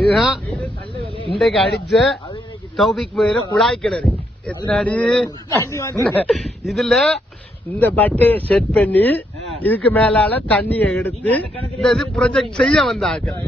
இதுதான் இன்றைக்கு அடிச்ச தௌபிக் முயல குழாய் கிணறு. எத்தனை அடி இதுல இந்த பட்டையை செட் பண்ணி இதுக்கு மேலால தண்ணியை எடுத்து இந்த இது ப்ரொஜெக்ட் செய்ய வந்தாக்கள்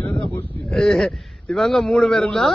இவங்க மூணு பேரும் தான்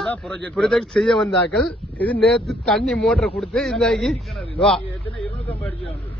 ப்ரொஜெக்ட் செய்ய வந்தாக்கள் இது நேத்து தண்ணி மோட்டரை கொடுத்து இந்தாக்கி வா.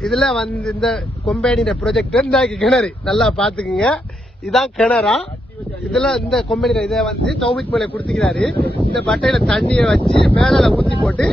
இதுல வந்து இந்த கொம்பேனியோட ப்ரொஜெக்ட் இந்தாக்கி கிணறு. நல்லா பாத்துக்குங்க இதான் கிணறா. இதுல இந்த கொம்பெனியில இதை வந்து தௌமிக் மேல கொடுத்துக்கிறாரு. இந்த பட்டையில தண்ணிய வச்சு மேலால ஊத்தி போட்டு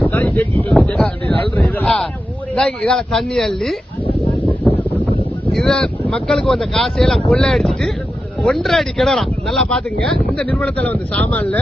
இதால தண்ணி அள்ளி இத மக்களுக்கு வந்த காசையெல்லாம் கொள்ளை அடிச்சிட்டு ஒன்றரை அடி கிணறாம் நல்லா பாத்துங்க இந்த நிறுவனத்துல வந்து சாமான்ல.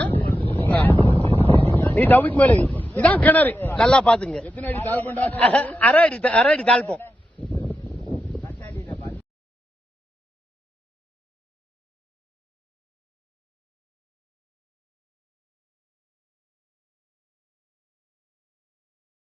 நீ டவுக்கு மேல. இதான் கிணறு. நல்லா பாத்துங்க அரை அடி அரை அடி தாழ்ப்போம்